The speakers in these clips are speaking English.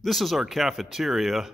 This is our cafeteria,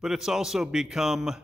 but it's also become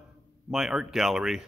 my art gallery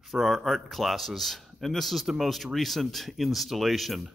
for our art classes. And this is the most recent installation.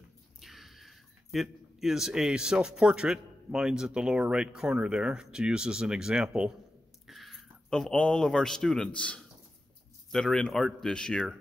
It is a self-portrait, mine's at the lower right corner there, to use as an example, of all of our students that are in art this year.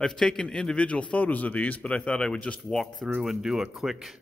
I've taken individual photos of these, but I thought I would just walk through and do a quick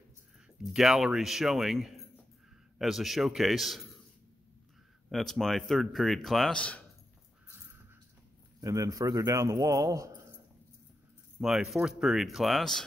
gallery showing as a showcase. That's my third period class. And then further down the wall, my fourth period class.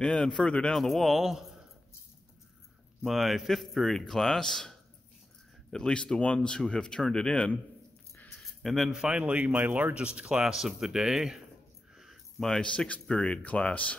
And further down the wall, my fifth period class, at least the ones who have turned it in. And then finally, my largest class of the day, my sixth period class.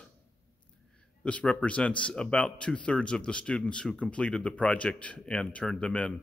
This represents about two thirds of the students who completed the project and turned them in.